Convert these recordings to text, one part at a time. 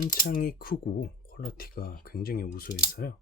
탄창이 크고 퀄리티가 굉장히 우수해서요.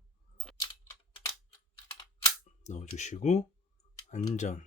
넣어주시고 안전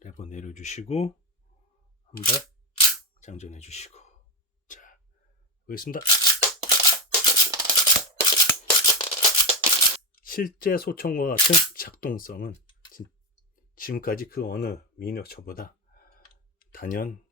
레버 내려주시고 한발 장전해 주시고 자 보겠습니다. 실제 소총과 같은 작동성은 지- 지금까지 그 어느 미니어처보다 단연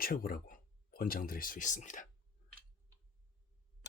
최고라고 권장드릴 수 있습니다.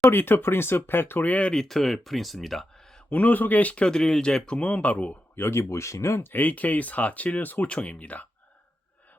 리틀 프린스 팩토리의 리틀 프린스입니다. 오늘 소개시켜 드릴 제품은 바로 여기 보시는 AK-47 소총입니다.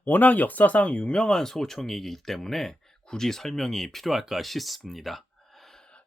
워낙 역사상 유명한 소총이기 때문에 굳이 설명이 필요할까 싶습니다.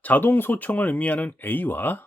자동 소총을 의미하는 A와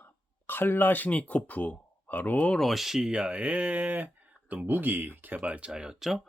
칼라시니코프, 바로 러시아의 무기 개발자였죠.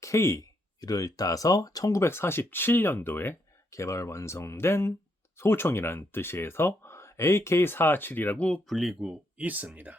K를 따서 1947년도에 개발 완성된 소총이라는 뜻에서 AK-47이라고 불리고 있습니다.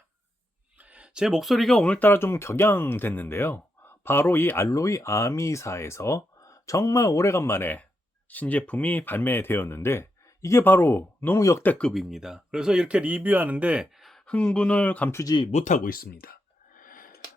제 목소리가 오늘따라 좀 격양됐는데요. 바로 이 알로이 아미사에서 정말 오래간만에 신제품이 발매되었는데 이게 바로 너무 역대급입니다. 그래서 이렇게 리뷰하는데 흥분을 감추지 못하고 있습니다.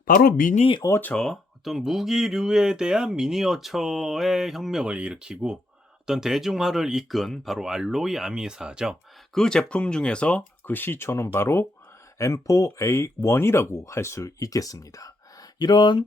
바로 미니어처, 어떤 무기류에 대한 미니어처의 혁명을 일으키고 어떤 대중화를 이끈 바로 알로이 아미사죠. 그 제품 중에서 그 시초는 바로 M4A1이라고 할 수 있겠습니다. 이런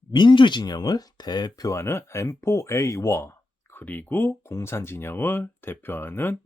민주 진영을 대표하는 M4A1 그리고 공산 진영을 대표하는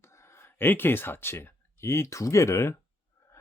AK47 이 두 개를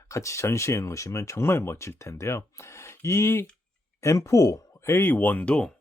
같이 전시해 놓으시면 정말 멋질 텐데요. 이 M4A1도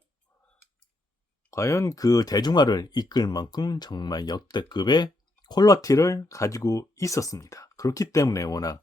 과연 그 대중화를 이끌 만큼 정말 역대급의 퀄러티를 가지고 있었습니다. 그렇기 때문에 워낙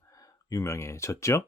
유명해졌죠.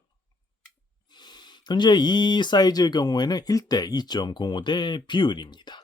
현재 이 사이즈의 경우에는 1대 2.05대 비율입니다.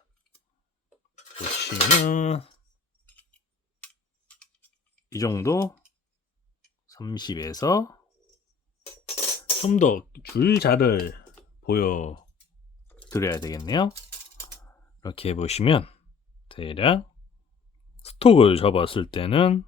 보시면 이 정도 30에서 좀 더 줄 자를 보여 드려야 되겠네요. 이렇게 보시면 대략 스톡을 접었을 때는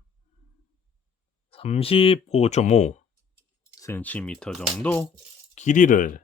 35.5cm 정도 길이를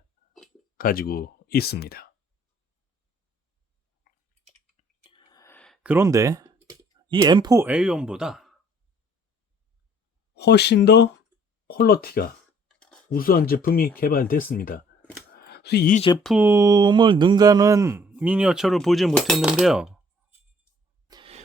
가지고 있습니다. 그런데 이 M4A1보다 훨씬 더 퀄러티가 우수한 제품이 개발됐습니다. 이 제품을 능가하는 미니어처를 보지 못했는데요.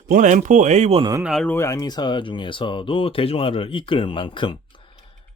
본 M4A1은 알로에 아미사 중에서도 대중화를 이끌 만큼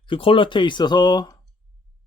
그 퀄러티에 있어서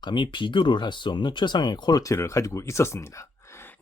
감히 비교를 할 수 없는 최상의 퀄러티를 가지고 있었습니다.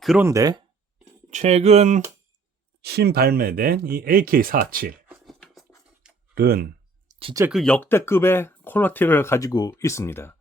그런데 최근 신발매된 이 AK-47은 진짜 그 역대급의 퀄러티를 가지고 있습니다.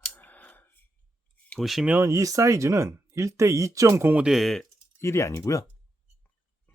보시면 이 사이즈는 1대 2.05대 1이 아니고요.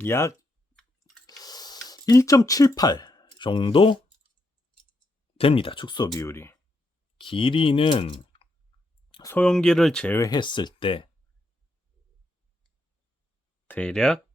약 1.78 정도 됩니다. 축소 비율이. 길이는 소형기를 제외했을 때 대략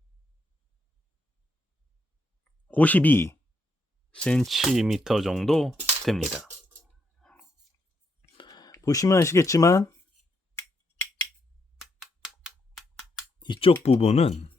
52cm 정도 됩니다. 보시면 아시겠지만 이쪽 부분은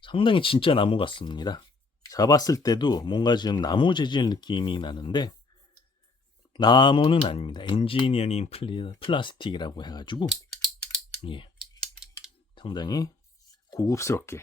상당히 진짜 나무 같습니다. 잡았을 때도 뭔가 지금 나무 재질 느낌이 나는데 나무는 아닙니다. 엔지니어링 플라스틱이라고 해가지고 예, 상당히 고급스럽게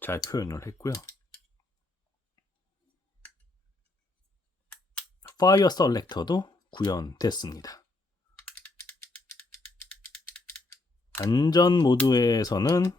잘 표현을 했고요. 파이어 셀렉터도 구현됐습니다. 안전 모드에서는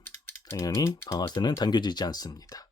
당연히 방아쇠는 당겨지지 않습니다.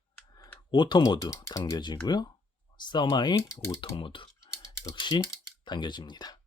오토 모드 당겨지고요. 서마이 오토 모드 역시 당겨집니다.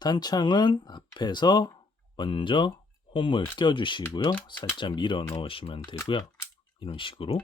탄창은 앞에서 먼저 홈을 껴주시고요. 살짝 밀어 넣으시면 되고요. 이런 식으로.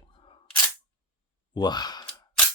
와,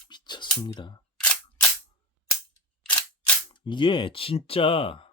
미쳤습니다. 이게 진짜,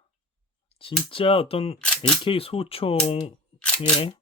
진짜 어떤 AK 소총의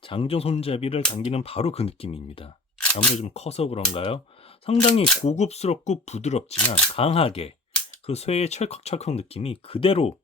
장정 손잡이를 당기는 바로 그 느낌입니다. 아무래도 좀 커서 그런가요? 상당히 고급스럽고 부드럽지만 강하게 그 쇠의 철컥철컥 느낌이 그대로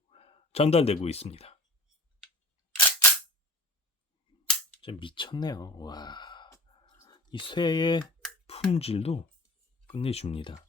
전달되고 있습니다. 좀 미쳤네요. 와. 이 쇠의 품질도 끝내줍니다.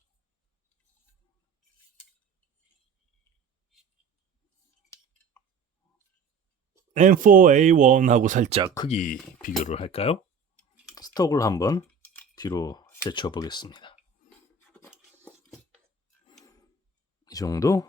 M4A1하고 살짝 크기 비교를 할까요? 스톡을 한번 뒤로 제쳐 보겠습니다. 이 정도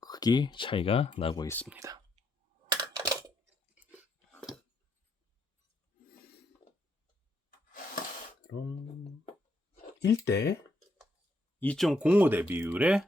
크기 차이가 나고 있습니다. 그럼 1대 2.05 대 비율의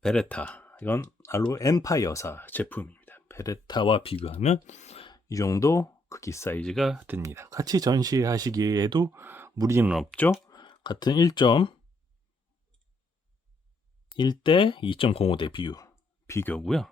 베레타 이건 알로 엠파이어사 제품입니다. 베레타와 비교하면 이 정도 크기 사이즈가 됩니다. 같이 전시하시기에도 무리는 없죠. 같은 1점 1대 2.05 대 비율 비교고요.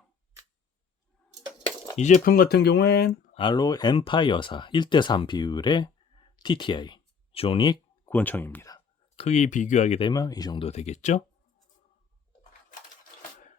이 제품 같은 경우엔 알로 엠파이어사 1대3 비율의 TTI 조닉 구원청입니다. 크기 비교하게 되면 이 정도 되겠죠?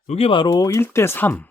이게 바로 1대3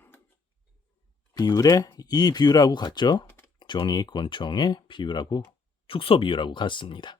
비율의 이 비율하고 같죠? 조닉 권총의 비율하고 축소 비율하고 같습니다.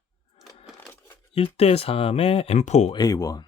1대3의 M4A1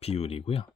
비율이고요.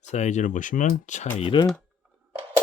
사이즈를 보시면 차이를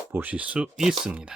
보실 수 있습니다.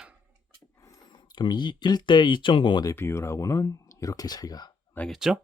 그럼 이 1대 2.05대 비율하고는 이렇게 차이가 나겠죠?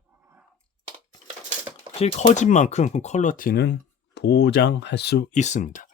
확실히 커진 만큼 그 퀄러티는 보장할 수 있습니다.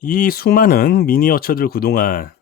이 수많은 미니어처들 그동안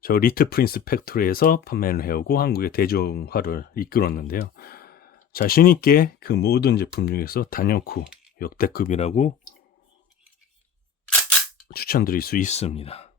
저 리트 프린스 팩토리에서 판매를 해오고 한국의 대중화를 이끌었는데요. 자신있게 그 모든 제품 중에서 단연코 역대급이라고 추천드릴 수 있습니다.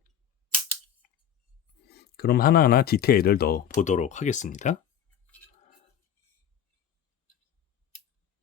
그럼 하나하나 디테일을 더 보도록 하겠습니다.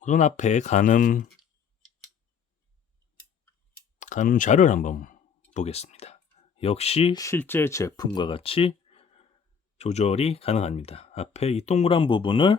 우선 앞에 가늠 가늠자를 한번 보겠습니다. 역시 실제 제품과 같이 조절이 가능합니다. 앞에 이 동그란 부분을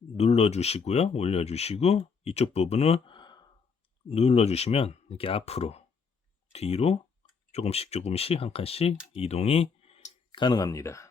눌러주시고요. 올려주시고 이쪽 부분을 눌러주시면 이렇게 앞으로 뒤로 조금씩 조금씩 한 칸씩 이동이 가능합니다.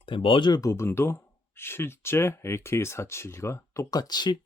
네, 머즐 부분도 실제 AK47과 똑같이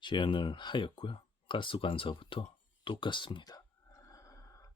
재현을 하였고요. 가스 관서부터 똑같습니다.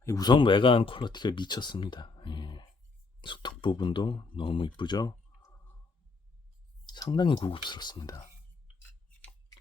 우선 외관 퀄러티가 미쳤습니다. 예. 소톡 부분도 너무 이쁘죠? 상당히 고급스럽습니다.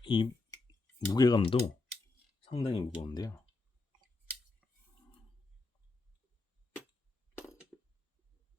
이 무게감도 상당히 무거운데요.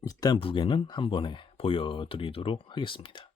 일단 무게는 한 번에 보여드리도록 하겠습니다.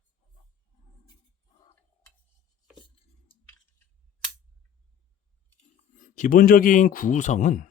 기본적인 구성은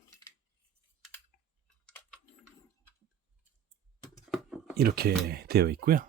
이렇게 되어 있고요.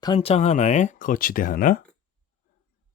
탄창 하나에 거치대 하나,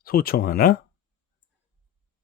소총 하나,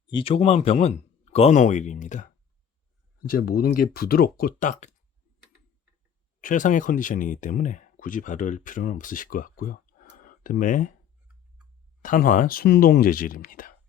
이 조그만 병은 건오일입니다. 이제 모든 게 부드럽고 딱 최상의 컨디션이기 때문에 굳이 바를 필요는 없으실 것 같고요. 그다음에 탄환 순동 재질입니다.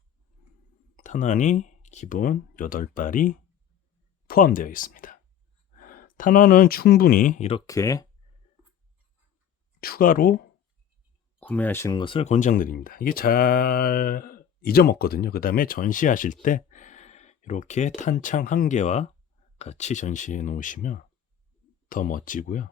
탄환이 기본 8발이 포함되어 있습니다. 탄환은 충분히 이렇게 추가로 구매하시는 것을 권장드립니다. 이게 잘 잊어먹거든요. 그 다음에 전시하실 때 이렇게 탄창 한 개와 같이 전시해 놓으시면 더 멋지고요.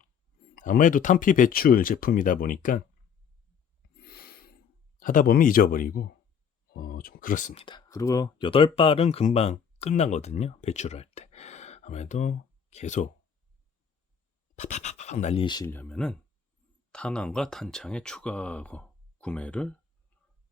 아무래도 탄피 배출 제품이다 보니까 하다 보면 잊어버리고 어, 좀 그렇습니다. 그리고 8발은 금방 끝나거든요. 배출할 때. 아무래도 계속 팍팍팍팍 날리시려면은 탄환과 탄창에 추가 구매를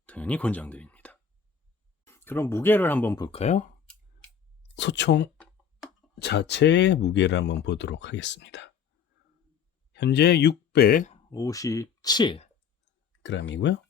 당연히 권장드립니다. 그럼 무게를 한번 볼까요? 소총 자체의 무게를 한번 보도록 하겠습니다. 현재 657g이고요.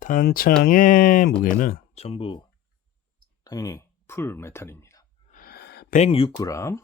탄창의 무게는 전부 당연히 풀 메탈입니다. 106g.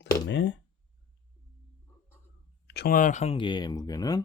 그다음에 총알 한 개의 무게는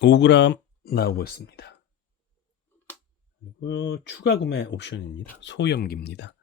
5g 나오고 있습니다. 그리고 추가 구매 옵션입니다. 소염기입니다.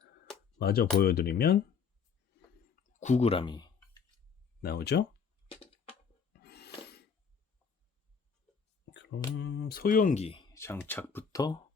마저 보여드리면 9g이 나오죠. 그럼 소용기 장착부터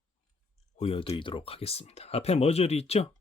보여드리도록 하겠습니다. 앞에 머저리 있죠?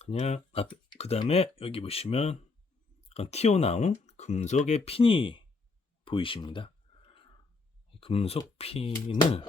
그냥 앞, 그 다음에 여기 보시면 튀어나온 금속의 핀이 보이십니다. 금속 핀을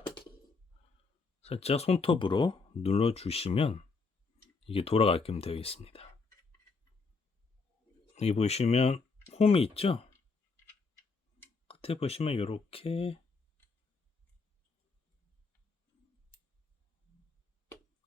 살짝 손톱으로 눌러주시면 이게 돌아가게끔 되어 있습니다. 여기 보시면 홈이 있죠? 끝에 보시면 이렇게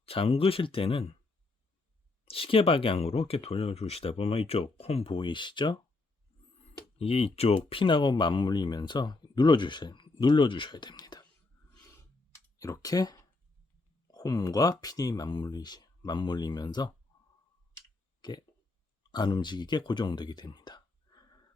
잠그실 때는 시계 방향으로 이렇게 돌려주시다 보면 이쪽 홈 보이시죠? 이게 이쪽 핀하고 맞물리면서 눌러주셔야, 눌러주셔야 됩니다. 이렇게 홈과 핀이 맞물리, 맞물리면서 이렇게 안 움직이게 고정되게 됩니다.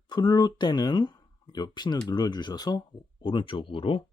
풀로 때는 이 핀을 눌러주셔서 오른쪽으로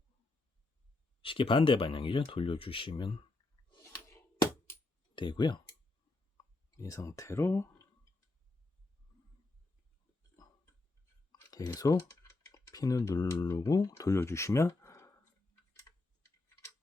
시계 반대 방향이죠. 돌려주시면 되고요. 이 상태로 계속 핀을 누르고 돌려주시면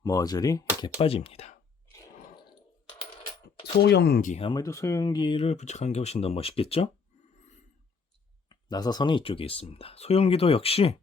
머즐이 이렇게 빠집니다. 소형기 아무래도 소형기를 부착한 게 훨씬 더 멋있겠죠? 나사선이 이쪽에 있습니다. 소형기도 역시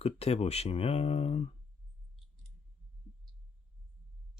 끝에 보시면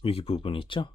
여기 부분 있죠?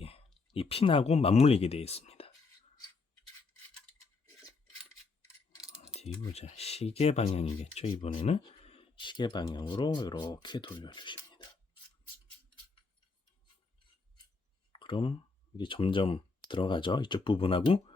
예, 이 핀하고 맞물리게 되어 있습니다. 어디 보자. 시계 방향이겠죠? 이번에는 시계 방향으로 이렇게 돌려주십니 그럼 이게 점점 들어가죠. 이쪽 부분하고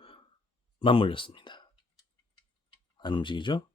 맞물렸습니다. 안 움직이죠?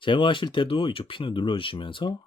제거하실 때도 이쪽 핀을 눌러주시면서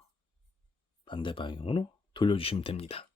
반대 방향으로 돌려주시면 됩니다.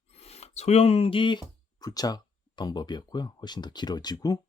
소형기 부착 방법이었고요. 훨씬 더 길어지고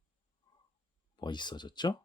멋있어졌죠?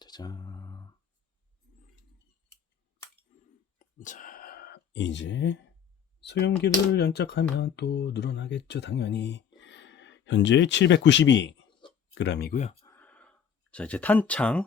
짜잔. 이제 소형기를 연착하면 또 늘어나겠죠, 당연히. 현재 792g이고요. 자, 이제 탄창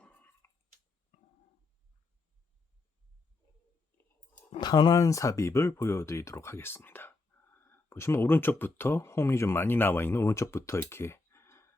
탄환 삽입을 보여드리도록 하겠습니다. 보시면 오른쪽부터 홈이 좀 많이 나와 있는 오른쪽부터 이렇게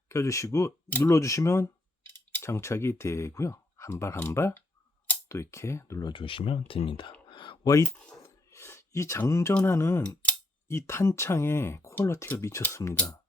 껴주시고 눌러주시면 장착이 되고요. 한 발 한 발 또 이렇게 눌러주시면 됩니다. 와, 이, 이 장전하는 이 탄창의 퀄리티가 미쳤습니다.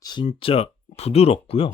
진짜 부드럽고요.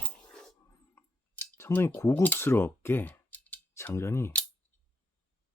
상당히 고급스럽게 장전이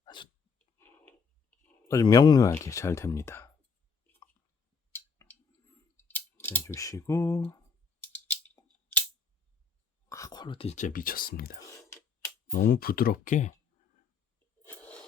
아주 아주 명료하게 잘 됩니다. 해주시고 아, 퀄리티 진짜 미쳤습니다. 너무 부드럽게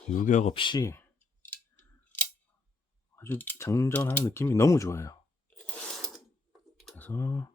유격 없이 아주 장전하는 느낌이 너무 좋아요. 그래서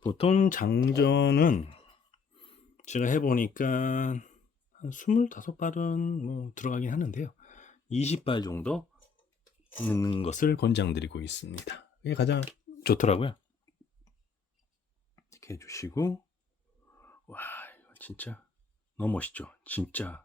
보통 장전은 제가 해보니까 한 25발은 뭐 들어가긴 하는데요. 20발 정도 넣는 것을 권장드리고 있습니다. 이게 가장 좋더라고요. 이렇게 해주시고, 와, 진짜 너무 멋있죠? 진짜,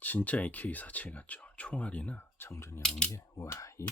진짜 AK47 같죠? 총알이나 장전이라는 게, 와, 이,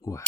와,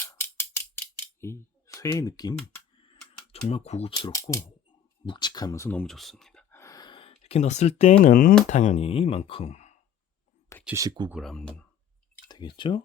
이 쇠의 느낌이 정말 고급스럽고 묵직하면서 너무 좋습니다. 이렇게 넣었을 때는 당연히 이만큼 179g 되겠죠?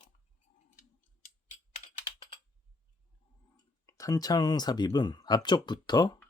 탄창 삽입은 앞쪽부터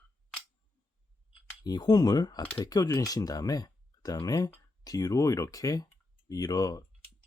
이 홈을 앞에 껴주신 다음에 그 다음에 뒤로 이렇게 밀어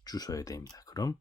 주셔야 됩니다. 그럼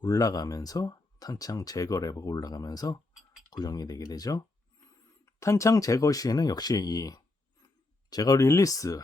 올라가면서 탄창 제거 레버가 올라가면서 고정이 되게 되죠. 탄창 제거 시에는 역시 이 제거 릴리스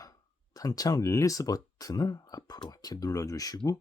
탄창 릴리스 버튼을 앞으로 이렇게 눌러주시고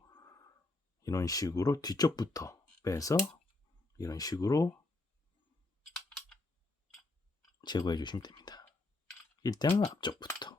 이런 식으로 뒤쪽부터 빼서 이런 식으로 제거해 주시면 됩니다. 일단은 앞쪽부터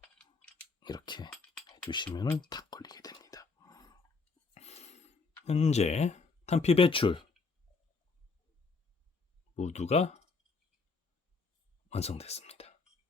이렇게 해주시면 탁 걸리게 됩니다. 현재 탄피 배출 모두가 완성됐습니다.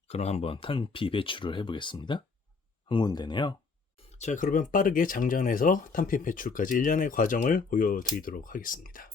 그럼 한번 탄피 배출을 해보겠습니다. 흥분되네요. 자, 그러면 빠르게 장전해서 탄피 배출까지 일련의 과정을 보여드리도록 하겠습니다.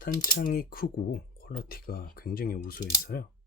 탄창이 크고 퀄리티가 굉장히 우수해서요.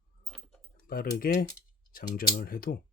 빠르게 장전을 해도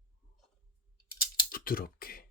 부드럽게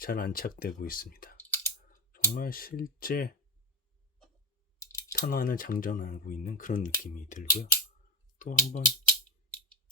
잘 안착되고 있습니다. 정말 실제 탄환을 장전하고 있는 그런 느낌이 들고요. 또 한번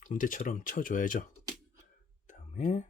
군대처럼 쳐줘야죠. 다음에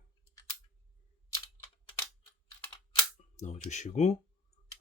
넣어주시고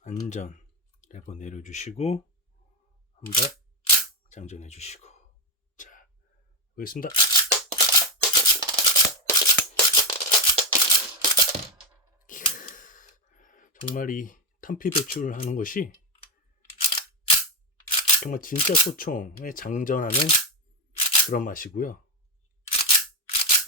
안전 레버 내려주시고 한번 장전해 주시고 자 보겠습니다. 정말 이 탄피 배출을 하는 것이 정말 진짜 소총에 장전하는 그런 맛이고요.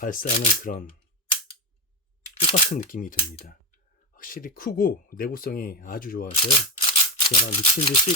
발사하는 그런 똑같은 느낌이 듭니다. 확실히 크고 내구성이 아주 좋아서요. 제가 미친 듯이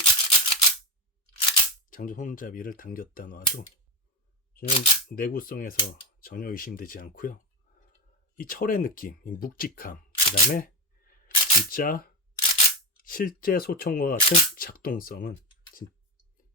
장전 손잡이를 당겼다 놔도 저는 내구성에서 전혀 의심되지 않고요. 이 철의 느낌, 이 묵직함, 그 다음에 진짜 실제 소총과 같은 작동성은 진-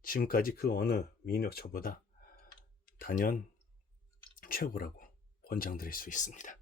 지금까지 그 어느 미니어처보다 단연 최고라고 권장드릴 수 있습니다.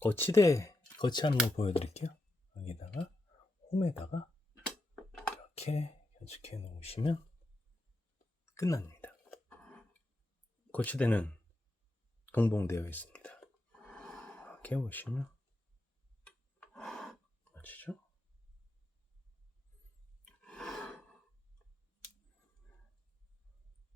거치대 거치하는 거 보여드릴게요. 여기다가 홈에다가 이렇게 연축해 놓으시면 끝납니다. 거치대는 동봉되어 있습니다. 이렇게 보시면 아시죠?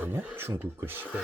아니야? 중국 글씨가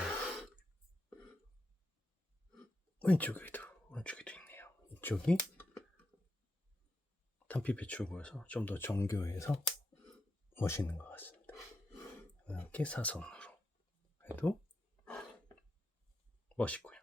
왼쪽에도 오른쪽에도 있네요. 이쪽이 탄피 배출구여서 좀 더 정교해서 멋있는 것 같습니다. 이렇게 사선으로 해도 멋있고요.